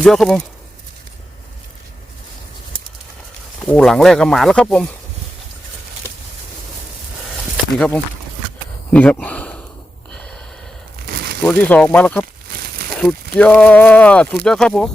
สุดยอดครับผมโอ้หลังแรกก็หมาแล้วครับผม นี่ครับผม นี่ครับ ตัวที่สองมาแล้วครับ สุดยอดสุดยอดครับผม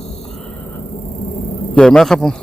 ใหญ่มากครับผม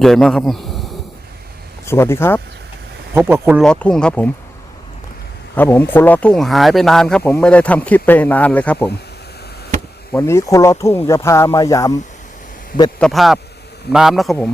ใหญ่มากครับผม สวัสดีครับ พบกับคนล้อทุ่งครับผม ครับผมคนล้อทุ่งหายไปนานครับ ผมไม่ได้ทำคลิปไปนานเลยครับ ผม วันนี้คนล้อทุ่งจะพามายามเบ็ดตภาพน้ำนะครับผม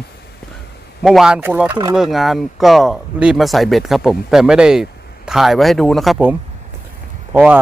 เมื่อวานคนล้อทุ่งเลิกงานก็รีบมาใส่เบ็ดครับ ผม แต่ไม่ได้ถ่ายไว้ให้ดูนะครับ ผม เพราะว่า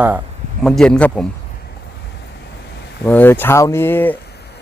มันเย็นครับผมเลยเช้านี้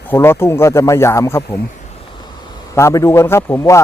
คนล้อทุ่งก็จะมายามครับ ผม ตามไปดูกันครับ ผมว่า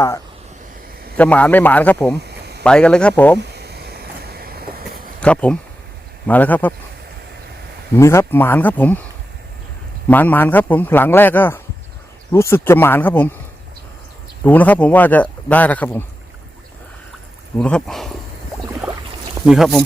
จะหมานไม่หมานครับ ผม ไปกันเลยครับ ผม ครับผม มาแล้วครับครับ มีครับหมานครับผม หมานหมานครับ ผมหลังแรกก็ รู้สึกจะหมานครับผม ดูนะครับ ผมว่าจะได้แล้วครับผม ดูนะครับ นี่ครับผม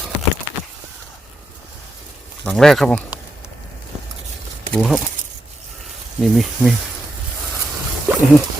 หลังแรกครับผม ดูครับ นี่มีมี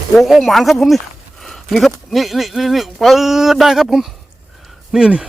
โอ้โอ้หมานครับผมนี่นี่ครับ นี่นี่นี่นี่เปิดได้ครับผม นี่นี่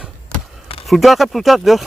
สุดยอดครับสุดยอดเดี๋ยว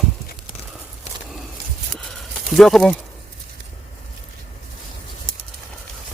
สุดยอดครับผม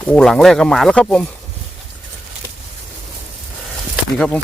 โอ้หลังแรกก็หมาแล้วครับผมนี่ครับผม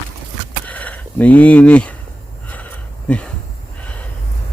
นี่นี่นี่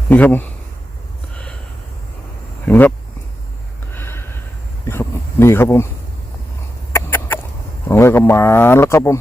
นี่ครับผมเห็นไหมครับนี่ครับนี่ครับผมเอาไว้ก็มาแล้วครับผม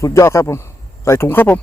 สุดยอดครับผม ใส่ถุงครับผม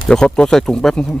เดี๋ยวขอตัวใส่ถุงแป๊บนึงครับ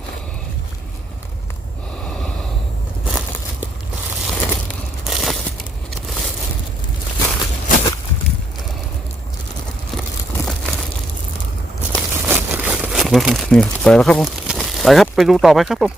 นี่ไปแล้วครับผมไปครับไปดูต่อไปครับผม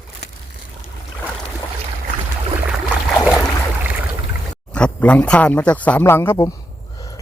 ครับหลังผ่านมาจากสามหลังครับผม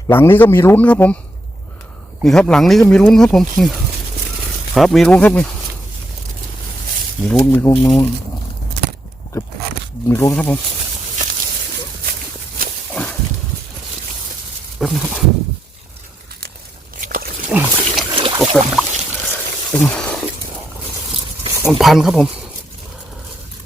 หลังนี้ก็มีลุ้นครับผม นี่ครับหลังนี้ก็มีลุ้นครับผมนี่ครับมีลุ้นครับนี่ มีลุ้นมีลุ้นมีลุ้นจะมีลุ้นครับผมแป๊บนึงครับโอ้แป๊บมันพันครับผม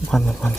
พันมันพัน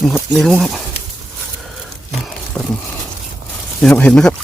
นี่ครับนี่ลุงครับนี่ครับเห็นไหมครับ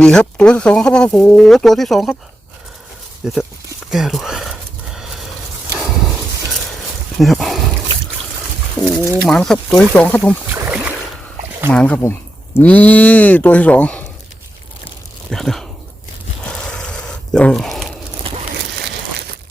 นี่ครับ ตัวที่สองครับโอ้โหตัวที่สองครับ เดี๋ยวจะแก้ดูนี่ครับโอ้หมานครับ ตัวที่สองครับผมหมานครับผม นี่ตัวที่สองเดี๋ยวเดี๋ยวเดี๋ยว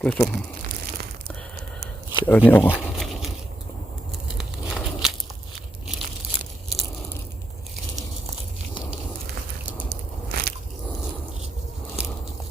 ตัวสองเดี๋ยวนนี้ออก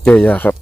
ก่อนเจยาครับ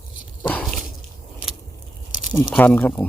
มันพันครับผม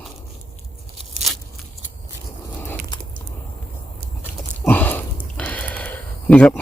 นี่ครับ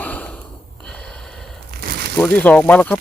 ตัวที่สองมาแล้วครับ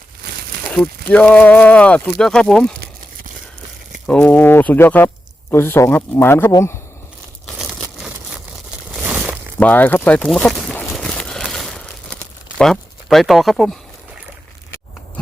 สุดยอดสุดยอดครับผม โอ้สุดยอดครับ ตัวที่สองครับ หมานครับผมบายครับใส่ถุงแล้วครับไปครับไปต่อครับผม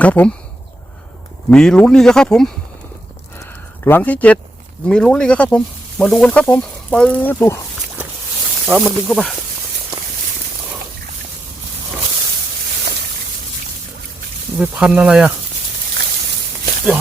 ครับผม มีลุ้นนี่ครับ ผม หลังที่เจ็ดมีลุ้นนี่ครับ ผม มาดูกันครับ ผมไปดูเอามันดึงเข้าไปไปพันอะไรอะย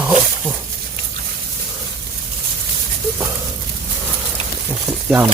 าว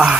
อ้า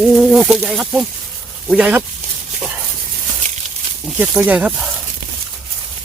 อ้ตัวใหญ่ครับผมตัวใหญ่ครับเจ็ดตัวใหญ่ครับ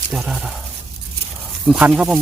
เดี๋ยวเดี๋ยวผมพันครับผม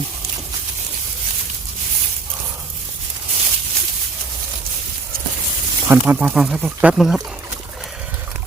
พันพันพันพันครับแป๊บนึงครับ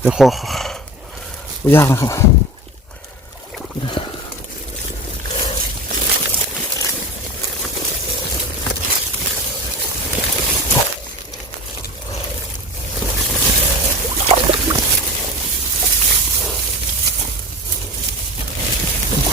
เดี๋ยวขอขอยากนะครับ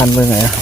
พันไปไหนอะ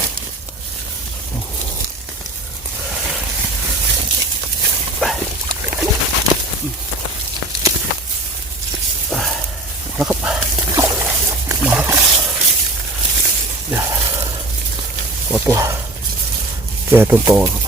แล้วครับมาเดี๋ยวขอตัวแก่ต้นโตครับ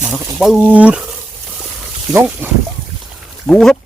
มาแล้วครับบูดน้องดูครับ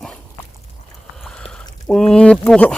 ปืดดูครับ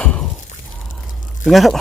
เป็นไงครับ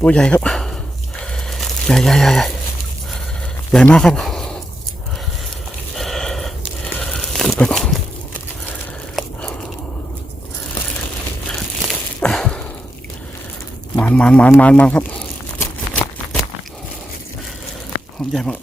ตัวใหญ่ครับ ใหญ่ใหญ่ใหญ่ใหญ่ใหญ่มากครับแบบมันมันมันมันมันครับใหญ่มาก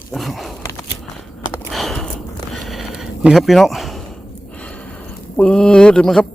นี่ครับพี่น้องปืดเห็นไหมครับ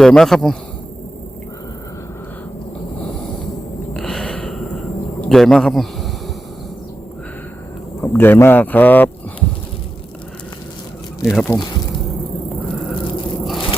ใหญ่มากครับผมใหญ่มากครับผมครับใหญ่มากครับ นี่ครับผม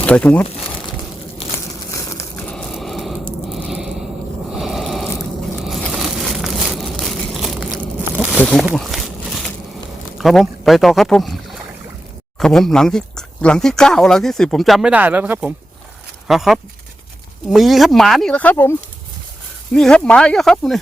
ใส่ถุงครับใส่ถุงครับผมครับผม ไปต่อครับผม ครับผมหลังที่หลังที่เก้าหลังที่สิบผมจำไม่ได้แล้วนะครับผม ครับครับ มีครับหมานี่แหละครับ ผม นี่ครับหมาอีกครับนี่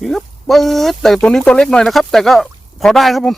นี่ครับเปิดแต่ตัวนี้ตัวเล็กหน่อยนะครับ แต่ก็พอได้ครับผม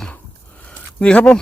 นี่ครับผม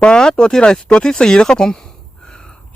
เปิดตัวที่ไรตัวที่สี่แล้วครับ ผม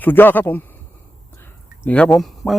สุดยอดครับผม นี่ครับผมเปิ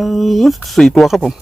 ดสี่ตัวครับผม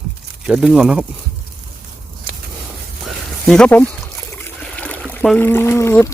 เดี๋ยวดึงก่อนนะครับ นี่ครับผมเปิด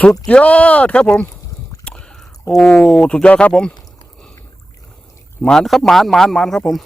สุดยอดครับผม โอ้ สุดยอดครับผม หมานครับหมานหมานหมานครับผม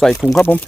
ใส่ถุงครับผม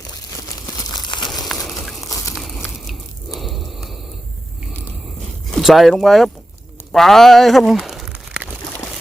ใส่ลงไปครับ ไปครับผม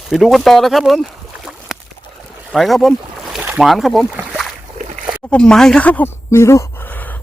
ไปดูกันต่อเลยครับผมไปครับผม หมานครับผมครับผมหมายแล้วครับผมนี่ดู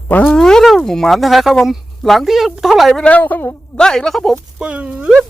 ไปแล้วหมานนะครับผม หลังที่เท่าไหร่ไปแล้วครับผมได้อีกแล้วครับผมปื๊ด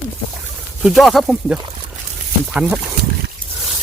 สุดยอดครับผมเดี๋ยวพันครับ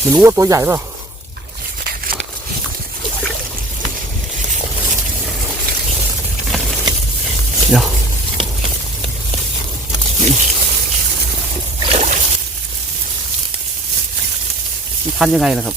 ไม่รู้ว่าตัวใหญ่เปล่า เดี๋ยวพันยังไงนะครับ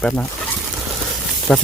แป๊บนะแป๊บ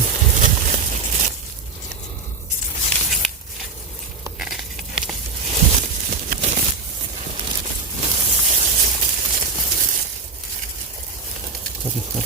แป๊บแป๊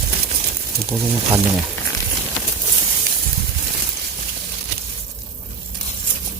บ นึงดูว่ามันพันยังไง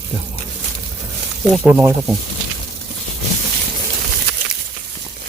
เดี๋ยวโอ้ตัวน้อยครับผม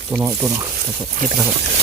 ตัวน้อยตัวน้อยแล้วก็เฮ็ดแล้วครับ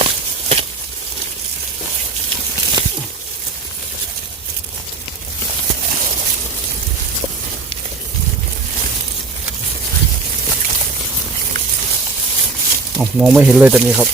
มองไม่เห็นเลยแต่นี้ครับ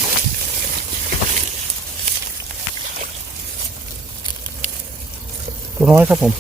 ตัว น้อยครับผม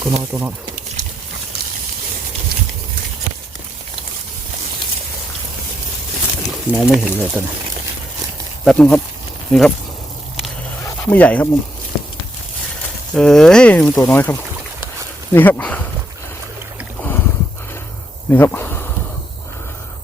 ตัวน้อยตัวน้อยมองไม่เห็นเลยตอนนี้แป๊บนึงครับ นี่ครับ ไม่ใหญ่ครับผมเอ้ยมันตัวน้อยครับ นี่ครับ นี่ครับ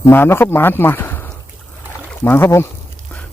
หมานนะครับหมานหมานหมานครับผม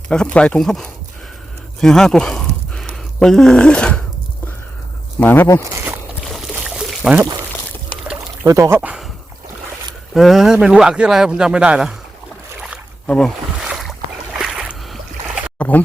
แล้วครับใส่ถุงครับสี่ห้าตัว ปหมาครับผมไปครับไปต่อครับ เออไม่รู้อักที่อะไรผมจำไม่ได้แล้วครับผมครับผม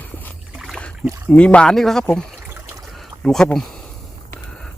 มีหมานี่แล้วครับ ผม ดูครับผม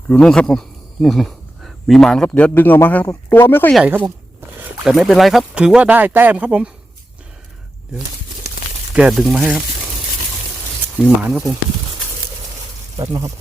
อยู่นู่นครับผมนู่นมีหมานครับเดี๋ยวดึงออกมาครับผมตัวไม่ค่อยใหญ่ครับผม แต่ไม่เป็นไรครับ ถือว่าได้แต้มครับผม เดี๋ยวแกดึงมาให้ครับ มีหมานครับผม ป๊บนะครับ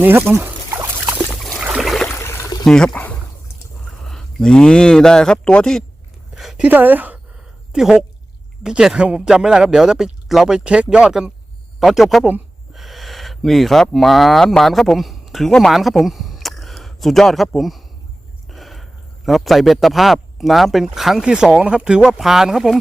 นี่ครับผมนี่ครับ นี่ได้ครับตัวที่ที่เท่าไหร่ที่หกที่เจ็ดผมจำไม่ได้ครับเดี๋ยวจะไปเราไปเช็คยอดกันตอนจบครับผม นี่ครับ หมานหมานครับผม ถือว่าหมานครับผม สุดยอดครับผมนะครับใส่เบ็ดตะภาพน้ำเป็นครั้งที่สองนะครับ ถือว่าผ่านครับผม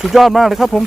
สุดยอดมากเลยครับผม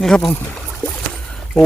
นี่ครับผม โอ้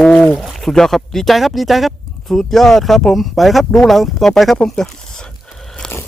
สุดยอดครับ ดีใจครับดีใจครับ สุดยอดครับผมไปครับดูหลังต่อไปครับผม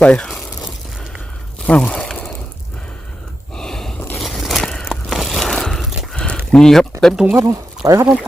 ไปนี่ครับเต็มถุงครับผมไปครับผม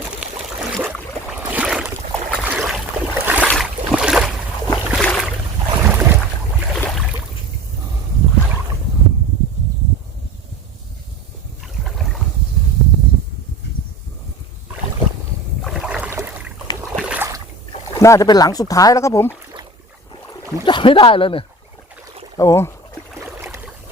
น่าจะเป็นหลังสุดท้ายแล้วครับผมผมจำไม่ได้แล้วเนี่ยครับผม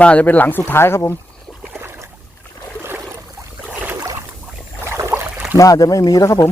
น่าจะเป็นหลังสุดท้ายครับผม น่าจะไม่มีแล้วครับผม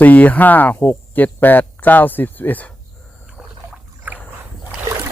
สี่ห้าหกเจ็ดแปดเก้าสิบสิบเอ็ด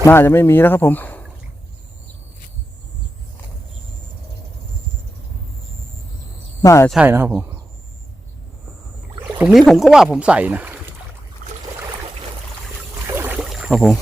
น่าจะไม่มีแล้วครับผม น่าจะใช่นะครับผม ตรงนี้ผมก็ว่าผมใส่นะครับผม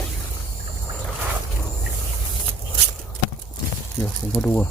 เดี๋ยวผมก็ดูอะ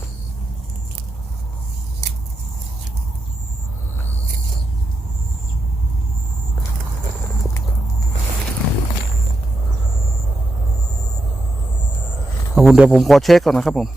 ครับผมเดี๋ยวผมขอเช็คก่อนนะครับผม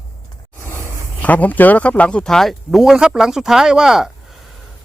ครับผมเจอแล้วครับหลังสุดท้าย ดูกันครับหลังสุดท้ายว่า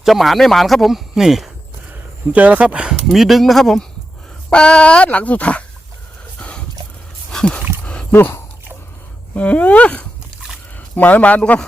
จะหมานไม่หมานครับผม นี่ ผมเจอแล้วครับ มีดึงนะครับผมป๊าดหลังสุดท้ายดูหมานหมานดูครับ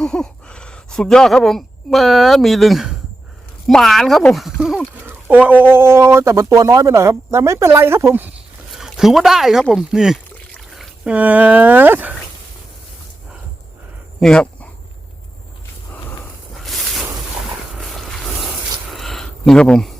สุดยอดครับผมแมามีดึง หมานครับผม โอ้ยโอ้ยโอโอ้แต่มันตัวน้อยไปหน่อยครับ แต่ไม่เป็นไรครับผม ถือว่าได้ครับผมนี่นี่ครับ นี่ครับผม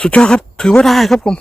สุดยอดครับ ถือว่าได้ครับผม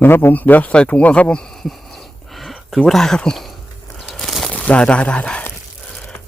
นะครับผม เดี๋ยวใส่ถุงก่อนครับผม ถือว่าได้ครับผม ได้ได้ได้ได้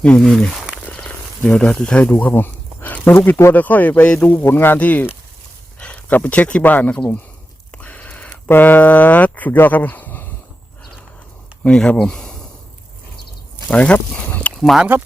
นี่นี่นี่เดี๋ยวเดี๋ยวจะใช้ดูครับผม ไม่รู้กี่ตัวเดี๋ยวค่อยไปดูผลงานที่ กลับไปเช็คที่บ้านนะครับผมเปิดสุดยอดครับ นี่ครับผม ไปครับ หมานครับ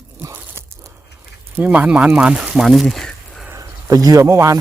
นี่หมานหมานหมานหมานจริงๆแต่เหยื่อเมื่อวาน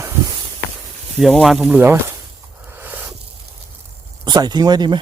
เหยื่อเมื่อวานผมเหลือไว้ใส่ทิ้งไว้ดีไหม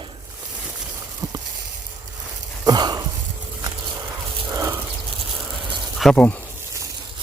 ครับผม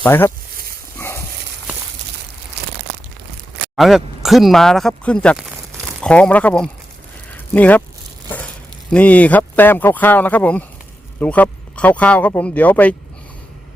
ไปครับหลังจากขึ้นมาแล้วครับ ขึ้นจากคลองมาแล้วครับผม นี่ครับ นี่ครับแต้มคร่าวๆนะครับผม ดูครับคร่าวๆครับผมเดี๋ยวไป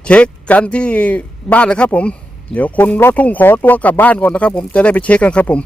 เช็คกันที่บ้านเลยครับ ผม เดี๋ยวคนรถทุ่งขอตัวกลับบ้านก่อนนะครับ ผมจะได้ไปเช็คกันครับ ผม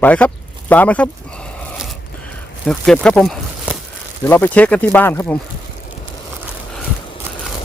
ไปครับตามไหมครับเดี๋ยวเก็บครับผม เดี๋ยวเราไปเช็คกันที่บ้านครับผม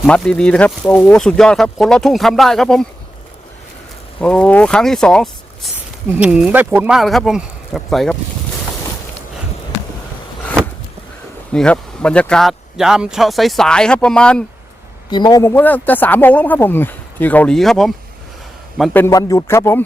มัดดีๆนะครับ โอ้สุดยอดครับ คนรถทุ่งทำได้ครับผม โอ้ครั้งที่สองได้ผลมากเลยครับ ผมครับใส่ครับ นี่ครับ บรรยากาศยามเช้าสายๆครับประมาณ กี่โมงผมก็จะสามโมงแล้วมั้งครับผม ที่เกาหลีครับผม มันเป็นวันหยุดครับผม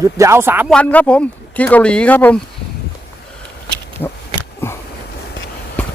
หยุดยาวสามวันครับผม ที่เกาหลีครับผม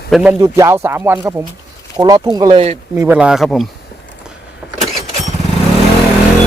เป็นวันหยุดยาวสามวันครับผม คนลอดทุ่งก็เลยมีเวลาครับผม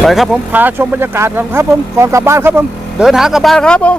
ไปครับผมพาชมบรรยากาศก่อนครับผมก่อนกลับบ้านครับผม เดินทางกลับบ้านครับผม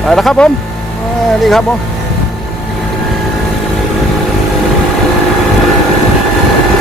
ไปแล้วครับผมอ่านี่ครับผม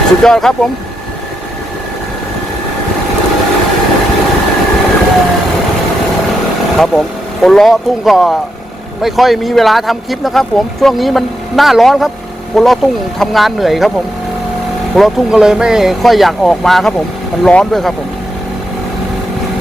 สุดยอดครับผมครับผมคนล้อทุ่งก็ไม่ค่อยมีเวลาทำคลิปนะครับผมช่วงนี้มันหน้าร้อนครับคนล้อทุ่งทำงานเหนื่อยครับผมคนล้อทุ่งก็เลยไม่ค่อยอยากออกมาครับผม มันร้อนด้วยครับผม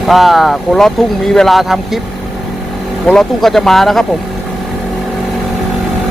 ถ้าคนล้อทุ่งมีเวลาทำคลิปคนล้อทุ่งก็จะมานะครับผม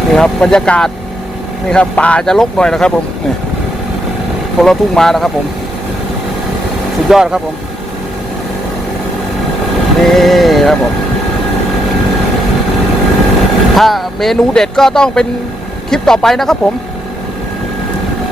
นี่ครับบรรยากาศนี่ครับป่าจะรกหน่อยนะครับผมนี่ คนเราทุ่งมานะครับผม สุดยอดครับผม นี่ครับผม ถ้าเมนูเด็ดก็ต้องเป็นคลิปต่อไปนะครับผม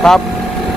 ครับ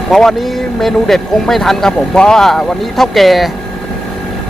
เพราะวันนี้เมนูเด็ดคงไม่ทันครับผม เพราะว่าวันนี้เท่าแก่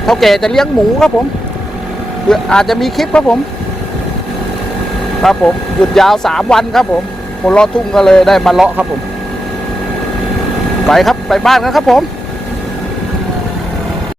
เท่าแก่จะเลี้ยงหมูครับผมหรืออาจจะมีคลิปครับผม ครับผม หยุดยาวสามวันครับผมคนเลาะทุ่งก็เลยได้มาเลาะครับผม ไปครับไปบ้านกันครับผม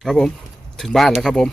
ครับผม ถึงบ้านแล้วครับผม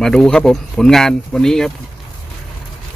มาดูครับผม ผลงานวันนี้ครับ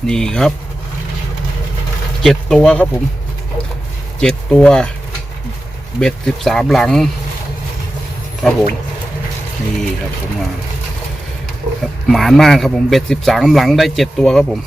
นี่ครับเจ็ดตัวครับผมเจ็ดตัวเบ็ดสิบสามหลัง ครับผม นี่ครับผมมาครับหมานมากครับผมเบ็ดสิบสามหลังได้เจ็ดตัวครับผม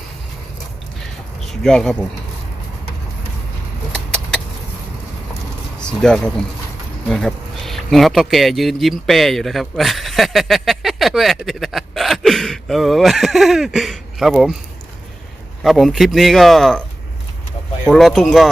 สุดยอดครับผม สุดยอดครับผม นะครับนะครับเท่าแก่ยืนยิ้มแป้อยู่นะครับแม่นี่นะครับผมครับผม ครับผมคลิปนี้ก็ คนรอดทุ่งก็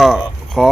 ขอ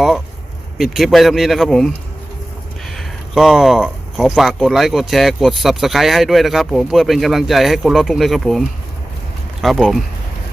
ปิดคลิปไว้เทำนี้นะครับผม ก็ขอฝากกดไลค์กดแชร์กด subscribe ให้ด้วยนะครับผมเพื่อเป็นกำลังใจให้คนรอดทุ่งด้วยครับผม ครับผม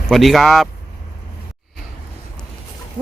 สวัสดีครับ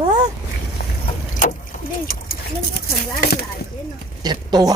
ว้านี่มันก็ข้างล่างหลายเด้เนาะ เจ็ดตัว